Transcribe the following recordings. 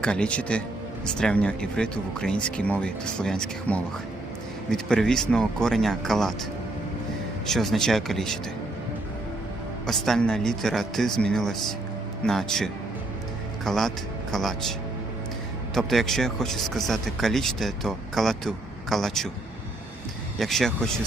Калічити з древнього івриту в українській мові та слов'янських мовах. Від перевісного кореня калат, що означає калічити. Остальна літера Т змінилась на Ч. Калат, калач. Тобто, якщо я хочу сказати калічте, то калату, калачу. Якщо я хочу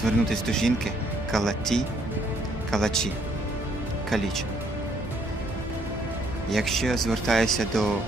звернутися до жінки, калаті, калачі, каліч. Якщо я звертаюся до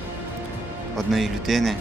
одної людини,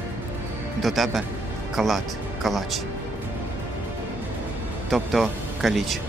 до тебе калат, калач. Тобто каліч.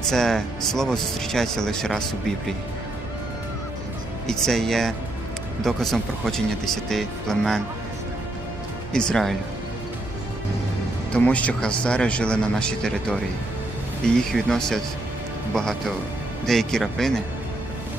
Це слово зустрічається лише раз у Біблії. І це є доказом проходження десяти племен Ізраїлю. Тому що хазари жили на нашій території, і їх відносять багато деякі рабини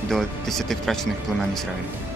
до десяти втрачених племен Ізраїлю.